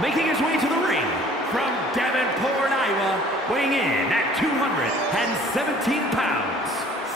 making his way to the ring from Davenport, Iowa, weighing in at 217 pounds,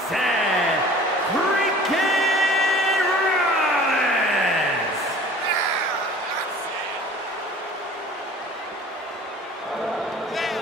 Seth Rollins!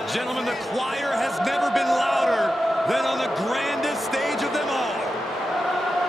Gentlemen, the choir has never been louder than on the grandest stage of them all.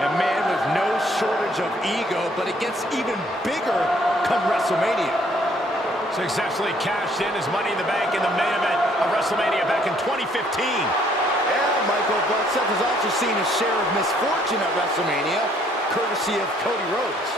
A man with no shortage of ego, but it gets even bigger come WrestleMania. Successfully cashed in his Money in the Bank in the main event of WrestleMania back in 2015. Yeah, Michael, but Seth has also seen his share of misfortune at WrestleMania, courtesy of Cody Rhodes.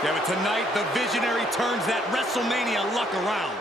Yeah, but tonight, the visionary turns that WrestleMania luck around.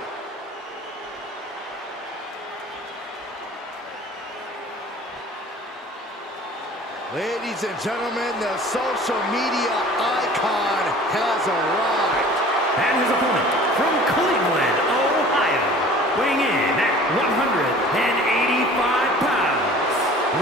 Ladies and gentlemen, the social media icon has arrived. And his opponent from Cleveland, Ohio, weighing in at 185 pounds,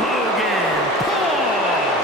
Logan Paul!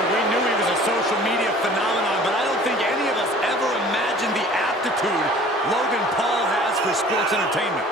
We knew he was a social media phenomenon, but I don't think any of us ever imagined the aptitude Logan Paul has for sports entertainment.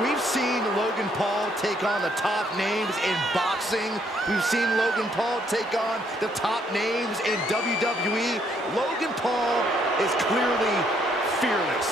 We've seen Logan Paul take on the top names in boxing. We've seen Logan Paul take on the top names in WWE. Logan Paul is clearly fearless.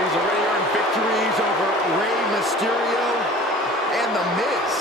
He's already earned victories over Rey Mysterio and The Miz.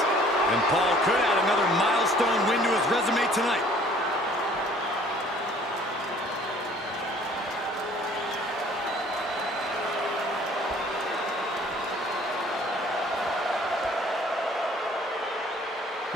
And Paul could add another milestone win to his resume tonight.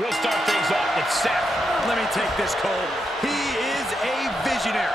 We'll start things off with Seth. Let me take this, Cole. He is a visionary.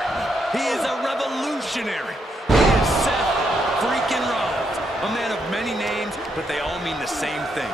He is a revolutionary. He is Seth freaking Rollins. A man of many names, but they all mean the same thing.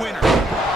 Winner.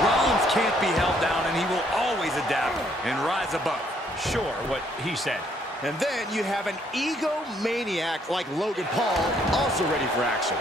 Rollins can't be held down, and he will always adapt and rise above. Sure, what he said. And then you have an egomaniac like Logan Paul, also ready for action.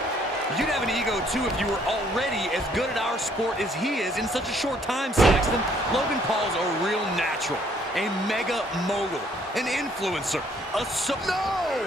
You'd have an ego, too, if you were already as good at our sport as he is in such a short time, Saxton. Logan Paul's a real natural, a mega mogul, an influencer, a so... No!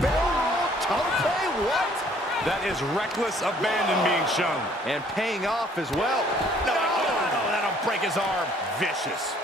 Barrel Tope, what? That is reckless abandon being shown. And paying off as well. No, no, that'll break his arm. Vicious.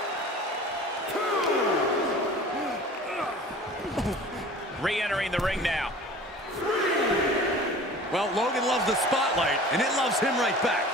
Re-entering the ring now. Well, Logan loves the spotlight, and it loves him right back.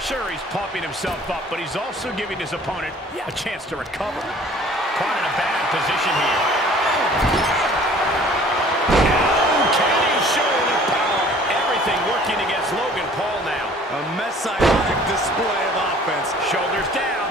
Sure, he's pumping himself up, but he's also giving his opponent a chance to recover. Caught in a bad position here. Now, can he show the power? Everything working against Logan Paul now. A messianic display of offense. Shoulders down.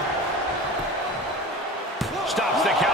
Stops the count before it, too.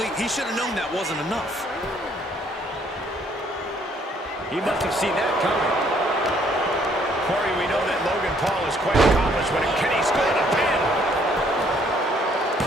Frankly, he should have known that wasn't enough. He must have seen that coming. Corey, we know that Logan Paul is quite accomplished when it can he score the pin.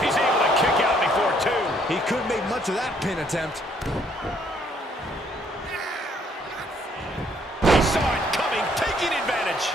He's able to kick out before two. He could make much of that pin attempt. He saw it coming, taking advantage.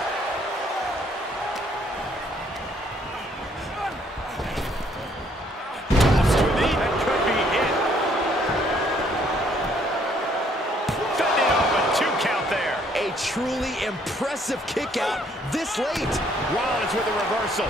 Truly impressive kick out this late. Rollins with a reversal.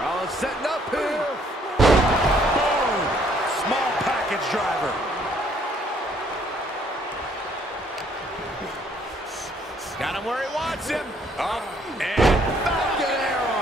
Rollins setting up here. Boom! Small package driver. Got him where he wants him. Up and Falcon arrow.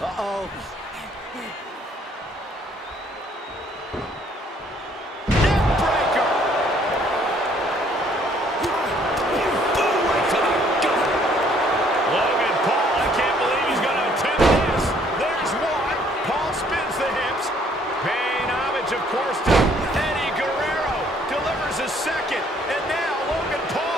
Uh-oh.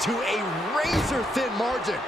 To a razor-thin margin.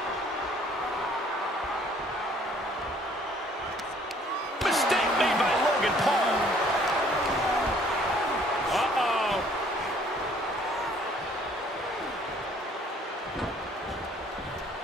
Mistake made by Logan Paul. Uh-oh.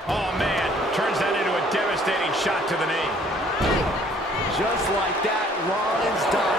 Oh, man. Turns that into a devastating shot to the knee. Just like that, Rollins dodgers.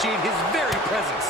appreciate his very presence.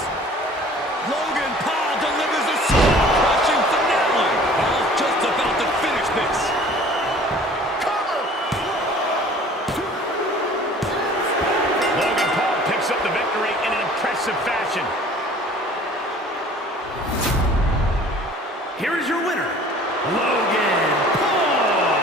Logan Paul delivers a soul-crushing finale. Paul just about to finish this. Cover. Logan Paul picks up the victory in an impressive fashion. Here is your winner, Logan Paul.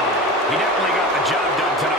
He definitely got the job done tonight.